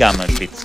Gammelspitze.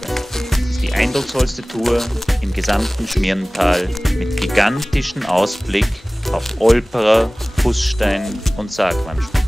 Die eindrucksvollste Tour im gesamten Schmierental mit gigantischem Ausblick auf Olperer, Fußstein und Sargwannspitze.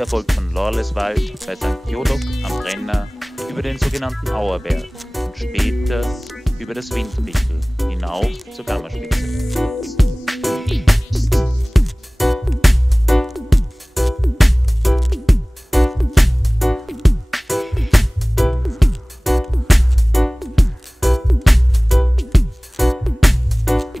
Erfolgt von Lorleswald bei St. Jodok am Brenner über den sogenannten Auerberg und später über das Windbichel hinauf zur Gammerspitze.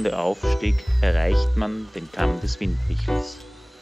Stunde Aufstieg erreicht man den Kamm des Windbichels,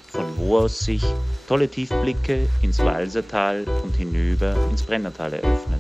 von wo aus sich tolle Tiefblicke ins Walsertal und hinüber ins Brennertal eröffnen.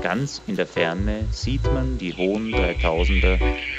Ganz in der Ferne sieht man die hohen Dreitausender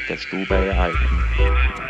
der Stubaier Alpen.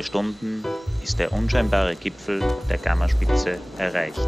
Drei Stunden ist der unscheinbare Gipfel der Gammaspitze erreicht.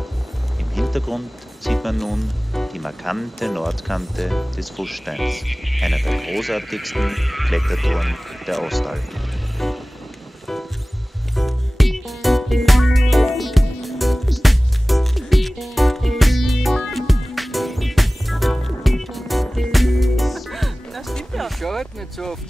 Im Hintergrund sieht man nun die markante Nordkante des Fußsteins, einer der großartigsten Klettertouren der Ostalpen.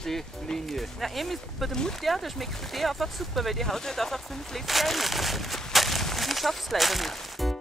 Die Linie. Na, eben ist bei der Mutter, da schmeckt der einfach super, weil die haut halt einfach fünf Löffel rein. Und ich schaff's leider nicht.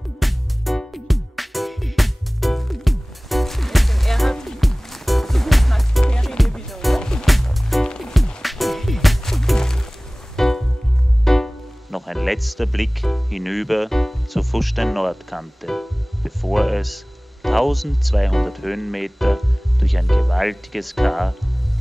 Noch ein letzter Blick hinüber zur Fußstein-Nordkante, bevor es 1200 Höhenmeter durch ein gewaltiges Kar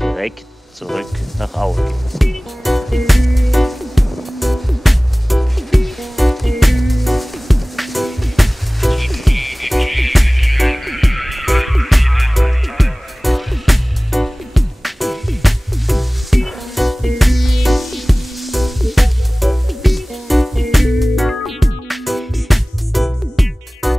direkt zurück nach Aue.